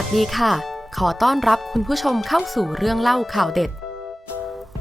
วัสดีค่ะ ขอต้อนรับคุณผู้ชมเข้าสู่เรื่องเล่าข่าวเด็ด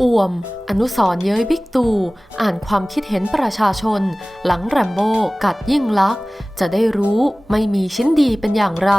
อ่วม อนุสรเย้ยบิ๊กตู่อ่านความคิดเห็นประชาชน หลังแรมโบ้กัดยิ่งลักษณ์จะได้รู้ไม่มีชิ้นดีเป็นอย่างไร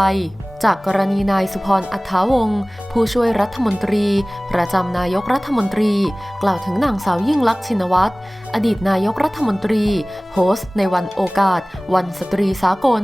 จากกรณีนายสุพรอัฏฐาวงศ์ผู้ช่วยรัฐมนตรี ประจำนายกรัฐมนตรี กล่าวถึงนางสาวยิ่งลักษณ์ชินวัตร อดีตนายกรัฐมนตรีโพสต์ในวันโอกาส วันสตรีสากล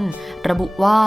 ระบุว่า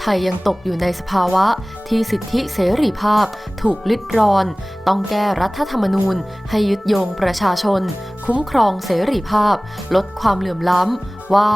ไทยยังตกอยู่ในสภาวะที่สิทธิเสรีภาพ ถูกลิดรอน ต้องแก้รัฐธรรมนูญ ให้ยึดโยงประชาชน คุ้มครองเสรีภาพ ลดความเหลื่อมล้ำว่า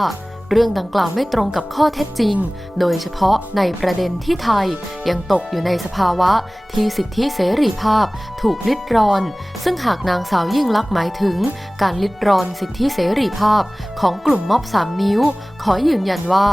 เรื่องดังกล่าวไม่ตรงกับข้อเท็จจริง โดยเฉพาะในประเด็นที่ไทยยังตกอยู่ในสภาวะที่สิทธิเสรีภาพ ถูกลิดรอน ซึ่งหากนางสาวยิ่งลักษณ์หมายถึง การลิดรอนสิทธิเสรีภาพ ของกลุ่มม็อบสามนิ้ว ขอยืนยันว่า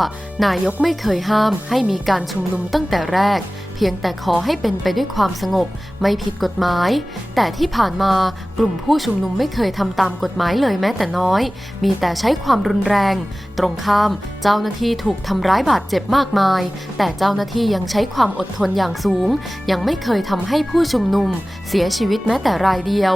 นายกไม่เคยห้ามให้มีการชุมนุมตั้งแต่แรก เพียงแต่ขอให้เป็นไปด้วยความสงบ ไม่ผิดกฎหมาย แต่ที่ผ่านมากลุ่มผู้ชุมนุมไม่เคยทำตามกฎหมายเลยแม้แต่น้อย มีแต่ใช้ความรุนแรง ตรงข้าม เจ้าหน้าที่ถูกทำร้ายบาดเจ็บมากมาย แต่เจ้าหน้าที่ยังใช้ความอดทนอย่างสูง ยังไม่เคยทำให้ผู้ชุมนุม เสียชีวิตแม้แต่รายเดียว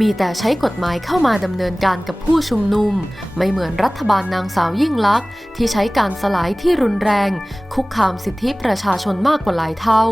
มีแต่ใช้กฎหมายเข้ามาดำเนินการกับผู้ชุมนุม ไม่เหมือนรัฐบาลนางสาวยิ่งลักษณ์ที่ใช้การสลายที่รุนแรง คุกคามสิทธิประชาชนมากกว่าหลายเท่า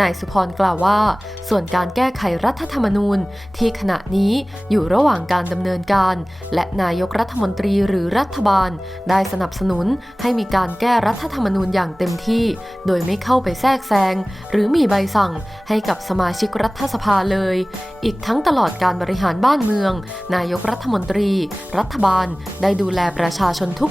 นายสุพรกล่าวว่า ส่วนการแก้ไขรัฐธรรมนูญที่ขณะนี้อยู่ระหว่างการดำเนินการ และนายกรัฐมนตรีหรือรัฐบาล ได้สนับสนุนให้มีการแก้รัฐธรรมนูญอย่างเต็มที่ โดยไม่เข้าไปแทรกแซงหรือมีใบสั่งให้กับสมาชิกรัฐสภาเลย อีกทั้งตลอดการบริหารบ้านเมือง นายกรัฐมนตรี รัฐบาล ได้ดูแลประชาชนทุก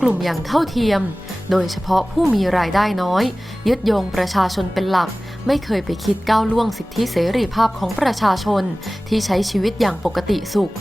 กลุ่มอย่างเท่าเทียม โดยเฉพาะผู้มีรายได้น้อย ยึดโยงประชาชนเป็นหลัก ไม่เคยไปคิดก้าวล่วงสิทธิเสรีภาพของประชาชน ที่ใช้ชีวิตอย่างปกติสุข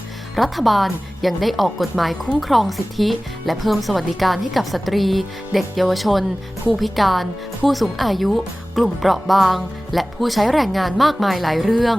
รัฐบาลยังได้ออกกฎหมายคุ้มครองสิทธิ และเพิ่มสวัสดิการให้กับสตรี เด็กเยาวชน ผู้พิการ ผู้สูงอายุ กลุ่มเปราะบาง และผู้ใช้แรงงานมากมายหลายเรื่อง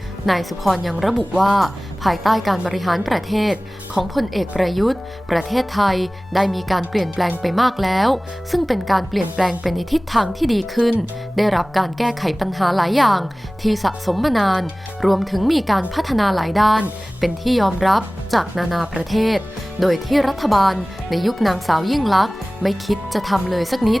นายสุพรยังระบุว่า ภายใต้การบริหารประเทศของพลเอกประยุทธ์ ประเทศไทยได้มีการเปลี่ยนแปลงไปมากแล้ว ซึ่งเป็นการเปลี่ยนแปลงไปในทิศทางที่ดีขึ้น ได้รับการแก้ไขปัญหาหลายอย่าง ที่สะสมมานาน รวมถึงมีการพัฒนาหลายด้าน เป็นที่ยอมรับจากนานาประเทศ โดยที่รัฐบาลในยุคนางสาวยิ่งลักษณ์ไม่คิดจะทำเลยสักนิด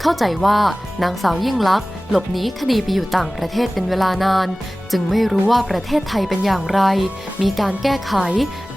เข้าใจว่านางสาวยิ่งลักษณ์ หลบหนีคดีไปอยู่ต่างประเทศเป็นเวลานาน จึงไม่รู้ว่าประเทศไทยเป็นอย่างไร มีการแก้ไข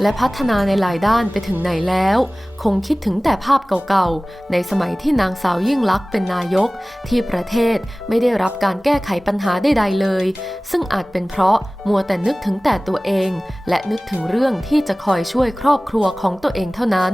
และพัฒนาในหลายด้านไปถึงไหนแล้ว คงคิดถึงแต่ภาพเก่าๆ ในสมัยที่นางสาวยิ่งลักษณ์เป็นนายก ที่ประเทศไม่ได้รับการแก้ไขปัญหาใดๆเลย ซึ่งอาจเป็นเพราะมัวแต่นึกถึงแต่ตัวเอง และนึกถึงเรื่องที่จะคอยช่วยครอบครัวของตัวเองเท่านั้น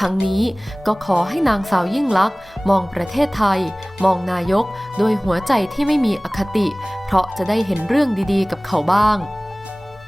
ทั้งนี้ก็ขอให้นางสาวยิ่งลักษณ์มองประเทศไทย มองนายก โดยหัวใจที่ไม่มีอคติ เพราะจะได้เห็นเรื่องดีๆ กับเขาบ้าง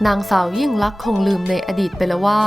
นางสาวยิ่งลักษณ์คงลืมในอดีตไปแล้วว่า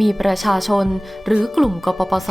มีประชาชนหรือกลุ่มกปปส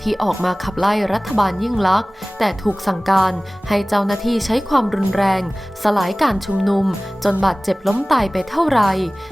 ที่ออกมาขับไล่รัฐบาลยิ่งลักษณ์แต่ถูกสั่งการให้เจ้าหน้าที่ใช้ความรุนแรง สลายการชุมนุม จนบาดเจ็บล้มตายไปเท่าไหร่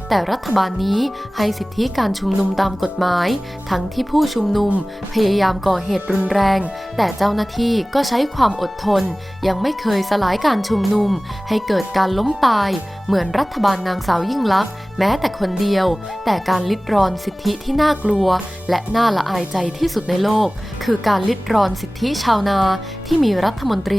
แต่รัฐบาลนี้ให้สิทธิการชุมนุมตามกฎหมาย ทั้งที่ผู้ชุมนุมพยายามก่อเหตุรุนแรง แต่เจ้าหน้าที่ก็ใช้ความอดทน ยังไม่เคยสลายการชุมนุม ให้เกิดการล้มตาย เหมือนรัฐบาลนางสาวยิ่งลักษณ์แม้แต่คนเดียว แต่การลิดรอนสิทธิที่น่ากลัว และน่าละอายใจที่สุดในโลก คือการลิดรอนสิทธิชาวนา ที่มีรัฐมนตรี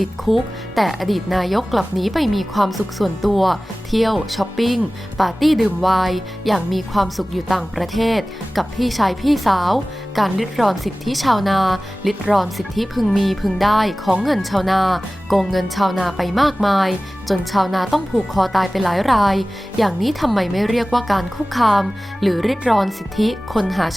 ติดคุก แต่อดีตนายกกลับหนีไปมีความสุขส่วนตัว เที่ยวช้อปปิ้ง ปาร์ตี้ดื่มไวน์อย่างมีความสุขอยู่ต่างประเทศ กับพี่ชายพี่สาว การลิดรอนสิทธิชาวนา ลิดรอนสิทธิพึงมีพึงได้ของเงินชาวนา โกงเงินชาวนาไปมากมาย จนชาวนาต้องผูกคอตายไปหลายราย อย่างนี้ทำไมไม่เรียกว่าการคุกคาม หรือริดรอนสิทธิคนหาเ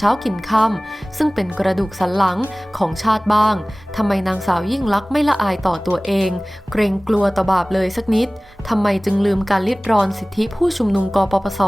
ช้ากินค่ำซึ่งเป็นกระดูกสันหลังของชาติบ้างทำไมนางสาวยิ่งลักษณ์ไม่ละอายต่อตัวเอง เกรงกลัวต่อบาปเลยสักนิดทำไมจึงลืมการริดรอนสิทธิผู้ชุมนุมกปปส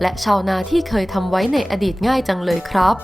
และชาวนาที่เคยทำไว้ในอดีตง่ายจังเลยครับ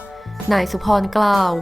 นายสุพรกล่าว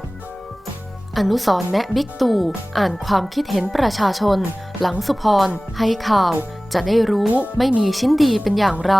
อนุสรแนะบิ๊กตู่อ่านความคิดเห็นประชาชน หลังสุพรให้ข่าว จะได้รู้ไม่มีชิ้นดีเป็นอย่างไร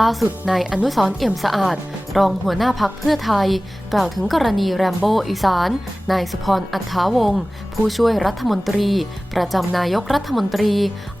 ล่าสุดนายอนุสรเอี่ยมสะอาด รองหัวหน้าพักเพื่อไทย กล่าวถึงกรณีแรมโบ้อีสาน นายสุพรอัฏฐาวงศ์ผู้ช่วยรัฐมนตรี ประจำนายกรัฐมนตรี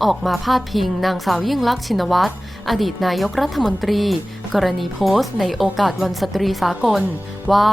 ออกมาพาดพิงนางสาวยิ่งลักษณ์ชินวัตรอดีตนายกรัฐมนตรี กรณีโพสต์ในโอกาสวันสตรีสากลว่า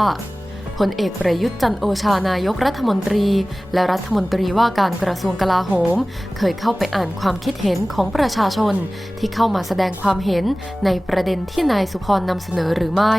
พลเอกประยุทธ์จันโอชานายกรัฐมนตรี และรัฐมนตรีว่าการกระทรวงกลาโหม เคยเข้าไปอ่านความคิดเห็นของประชาชน ที่เข้ามาแสดงความเห็นในประเด็นที่นายสุพรนำเสนอหรือไม่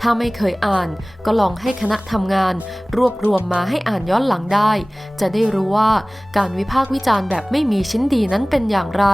ถ้าไม่เคยอ่านก็ลองให้คณะทำงาน รวบรวมมาให้อ่านย้อนหลังได้ จะได้รู้ว่าการวิพากษ์วิจารณ์แบบไม่มีชิ้นดีนั้นเป็นอย่างไร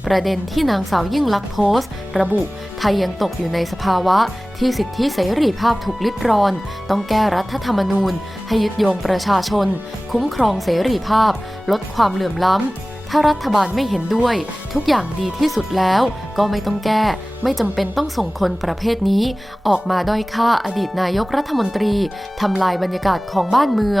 ประเด็นที่นางสาวยิ่งลักษณ์โพสต์ ระบุไทยยังตกอยู่ในสภาวะที่สิทธิเสรีภาพถูกลิดรอน ต้องแก้รัฐธรรมนูญ ให้ยึดโยงประชาชน คุ้มครองเสรีภาพ ลดความเหลื่อมล้ำถ้ารัฐบาลไม่เห็นด้วย ทุกอย่างดีที่สุดแล้ว ก็ไม่ต้องแก้ ไม่จำเป็นต้องส่งคนประเภทนี้ ออกมาด้อยค่าอดีตนายกรัฐมนตรีทำลายบรรยากาศของบ้านเมือ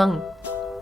ง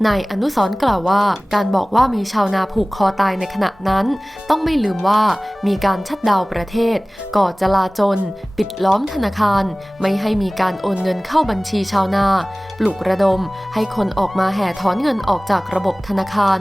นายอนุสรกล่าวว่า การบอกว่ามีชาวนาผูกคอตายในขณะนั้น ต้องไม่ลืมว่ามีการชัดดาวประเทศ ก่อจลาจล ปิดล้อมธนาคาร ไม่ให้มีการโอนเงินเข้าบัญชีชาวนา ปลุกระดม ให้คนออกมาแห่ถอนเงินออกจากระบบธนาคาร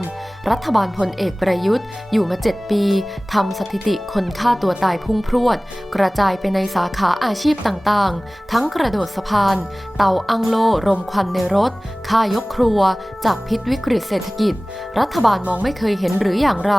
รัฐบาลพลเอกประยุทธ์ อยู่มา 7 ปีทำสถิติคนฆ่าตัวตายพุ่งพรวด กระจายไปในสาขาอาชีพต่างๆ ทั้งกระโดดสะพาน เตาอังโลรมควันในรถฆ่ายกครัวจากพิษวิกฤตเศรษฐกิจ รัฐบาลมองไม่เคยเห็นหรืออย่างไร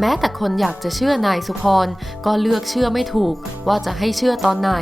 แม้แต่คนอยากจะเชื่อนายสุพรก็เลือกเชื่อไม่ถูก ว่าจะให้เชื่อตอนไหน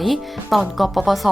ตอนกปปส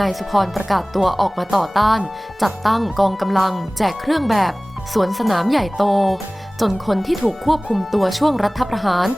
นายสุพรประกาศตัวออกมาต่อต้าน จัดตั้งกองกำลัง แจกเครื่องแบบสวนสนามใหญ่โตจนคนที่ถูกควบคุมตัวช่วงรัฐประหาร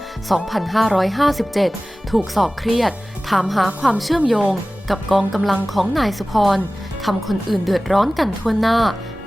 2557 ถูกสอบเครียด ถามหาความเชื่อมโยง กับกองกำลังของนายสุพรทำคนอื่นเดือดร้อนกันทั่วหน้า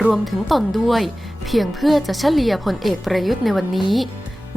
รวมถึงตนด้วย เพียงเพื่อจะเฉลี่ยพลเอกประยุทธ์ในวันนี้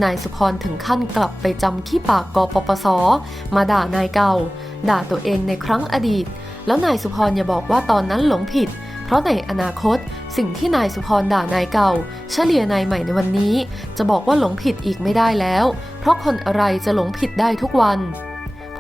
นายสุพรถึงขั้นกลับไปจำขี้ปากกปปส มาด่านายเก่า ด่าตัวเองในครั้งอดีต แล้วนายสุพรอย่าบอกว่าตอนนั้นหลงผิด เพราะในอนาคต สิ่งที่นายสุพรด่านายเก่า เฉลี่ยนายใหม่ในวันนี้ จะบอกว่าหลงผิดอีกไม่ได้แล้ว เพราะคนอะไรจะหลงผิดได้ทุกวัน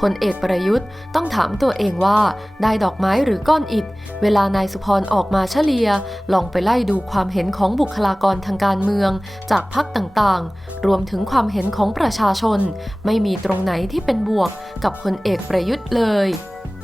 พลเอกประยุทธ์ต้องถามตัวเองว่า ได้ดอกไม้หรือก้อนอิฐ เวลานายสุพรออกมาเฉลีย ลองไปไล่ดูความเห็นของบุคลากรทางการเมือง จากพรรคต่างๆ รวมถึงความเห็นของประชาชน ไม่มีตรงไหนที่เป็นบวกกับพลเอกประยุทธ์เลย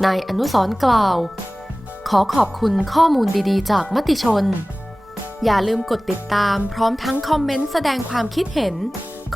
นายอนุสรกล่าว ขอขอบคุณข้อมูลดีๆ จากมติชน อย่าลืมกดติดตาม พร้อมทั้งคอมเมนต์แสดงความคิดเห็น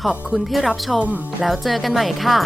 ขอบคุณที่รับชม แล้วเจอกันใหม่ค่ะ